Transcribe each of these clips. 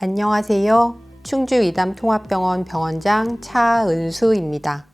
안녕하세요. 충주 이담 통합병원 병원장 차은수입니다.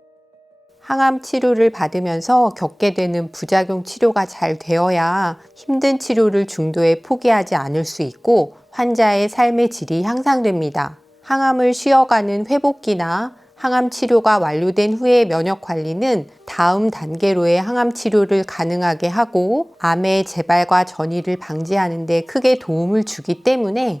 항암 치료를 받으면서 겪게 되는 부작용 치료가 잘 되어야 힘든 치료를 중도에 포기하지 않을 수 있고 환자의 삶의 질이 향상됩니다. 항암을 쉬어가는 회복기나 항암 치료가 완료된 후의 면역 관리는 다음 단계로의 항암 치료를 가능하게 하고 암의 재발과 전이를 방지하는 데 크게 도움을 주기 때문에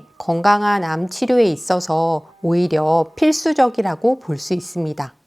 건강한 암 치료에 있어서 오히려 필수적이라고 볼 수 있습니다.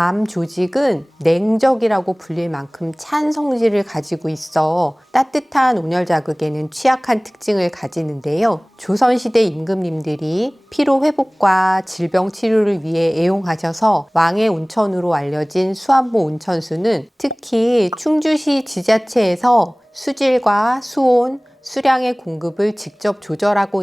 암 조직은 냉적이라고 불릴 만큼 찬 성질을 가지고 있어 따뜻한 온열 자극에는 취약한 특징을 가지는데요. 조선시대 임금님들이 피로 회복과 질병 치료를 위해 애용하셔서 왕의 온천으로 알려진 수안보 온천수는 특히 충주시 지자체에서 수질과 수온, 수량의 공급을 직접 조절하고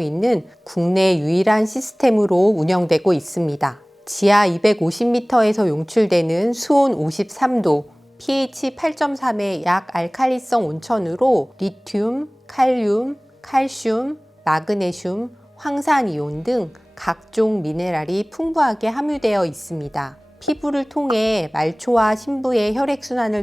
있는 국내 유일한 시스템으로 운영되고 있습니다. 지하 250m에서 용출되는 수온 53도, pH 8.3의 약 알칼리성 온천으로 리튬, 칼륨, 칼슘, 마그네슘, 황산이온 등 각종 미네랄이 풍부하게 함유되어 있습니다. 피부를 통해 말초와 신부의 혈액순환을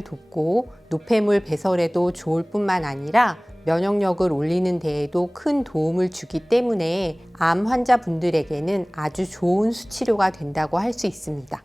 돕고 노폐물 배설에도 좋을 뿐만 아니라 면역력을 올리는 데에도 큰 도움을 주기 때문에 암 환자분들에게는 아주 좋은 수치료가 된다고 할 수 있습니다.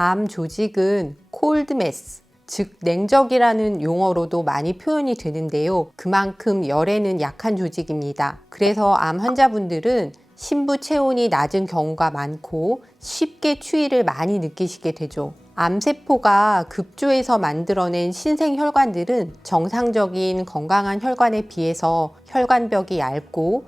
암 조직은 콜드메스, 즉 냉적이라는 용어로도 많이 표현이 되는데요. 그만큼 열에는 약한 조직입니다. 그래서 암 환자분들은 신부 체온이 낮은 경우가 많고 쉽게 추위를 많이 느끼시게 되죠. 암세포가 급조해서 만들어낸 신생 혈관들은 정상적인 건강한 혈관에 비해서 혈관벽이 얇고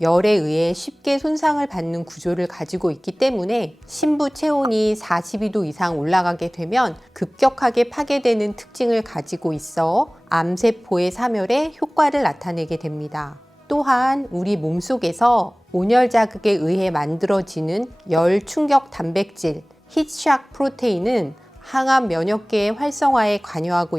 열에 의해 쉽게 손상을 받는 구조를 가지고 있기 때문에 신부 체온이 42도 이상 올라가게 되면 급격하게 파괴되는 특징을 가지고 있어 암세포의 사멸에 효과를 나타내게 됩니다. 또한 우리 몸속에서 온열 자극에 의해 만들어지는 열 충격 단백질, 히트샥 프로테인은 항암 면역계의 활성화에 관여하고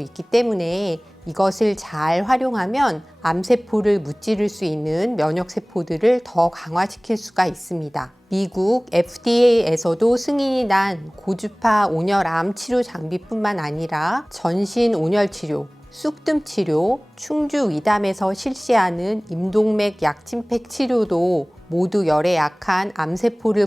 있기 때문에 이것을 잘 활용하면 암세포를 무찌를 수 있는 면역세포들을 더 강화시킬 수가 있습니다. 미국 FDA에서도 승인이 난 고주파 온열암 치료 장비뿐만 아니라 전신 온열 치료, 쑥뜸 치료, 충주 위담에서 실시하는 임동맥 약침팩 치료도 모두 열에 약한 암세포를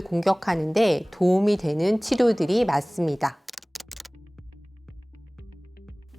공격하는데 도움이 되는 치료들이 많습니다.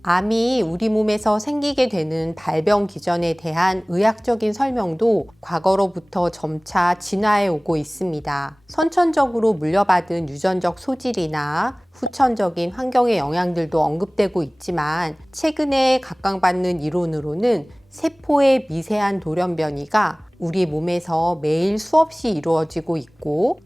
암이 우리 몸에서 생기게 되는 발병 기전에 대한 의학적인 설명도 과거로부터 점차 진화해 오고 있습니다. 선천적으로 물려받은 유전적 소질이나 후천적인 환경의 영향들도 언급되고 있지만 최근에 각광받는 이론으로는 세포의 미세한 돌연변이가 우리 몸에서 매일 수없이 이루어지고 있고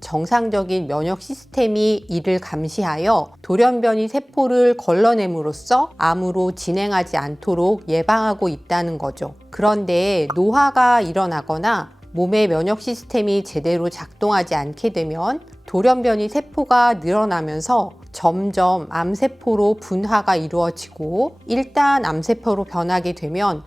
정상적인 면역 시스템이 이를 감시하여 돌연변이 세포를 걸러냄으로써 암으로 진행하지 않도록 예방하고 있다는 거죠. 그런데 노화가 일어나거나 몸의 면역 시스템이 제대로 작동하지 않게 되면 돌연변이 세포가 늘어나면서 점점 암세포로 분화가 이루어지고 일단 암세포로 변하게 되면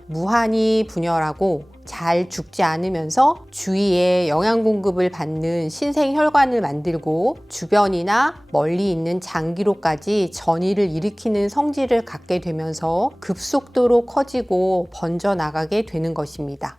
무한히 분열하고 잘 죽지 않으면서 주위에 영양 공급을 받는 신생 혈관을 만들고 주변이나 멀리 있는 장기로까지 전이를 일으키는 성질을 갖게 되면서 급속도로 커지고 번져 나가게 되는 것입니다.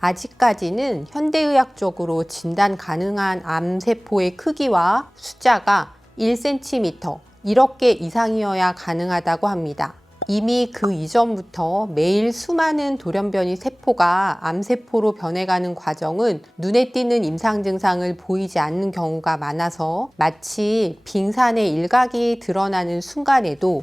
아직까지는 현대의학적으로 진단 가능한 암세포의 크기와 숫자가 1cm, 1억 개 이상이어야 가능하다고 합니다. 이미 그 이전부터 매일 수많은 돌연변이 세포가 암세포로 변해가는 과정은 눈에 띄는 임상 증상을 보이지 않는 경우가 많아서 마치 빙산의 일각이 드러나는 순간에도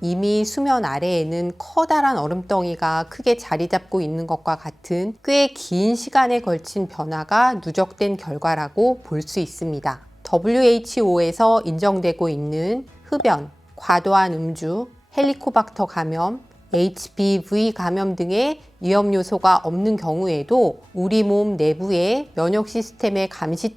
이미 수면 아래에는 커다란 얼음덩이가 크게 자리 잡고 있는 것과 같은 꽤 긴 시간에 걸친 변화가 누적된 결과라고 볼 수 있습니다. WHO에서 인정되고 있는 흡연, 과도한 음주, 헬리코박터 감염, HPV 감염 등의 위험 요소가 없는 경우에도 우리 몸 내부의 면역 시스템의 감시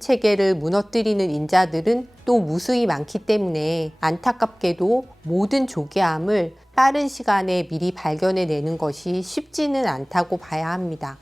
체계를 무너뜨리는 인자들은 또 무수히 많기 때문에 안타깝게도 모든 조기암을 빠른 시간에 미리 발견해 내는 것이 쉽지는 않다고 봐야 합니다.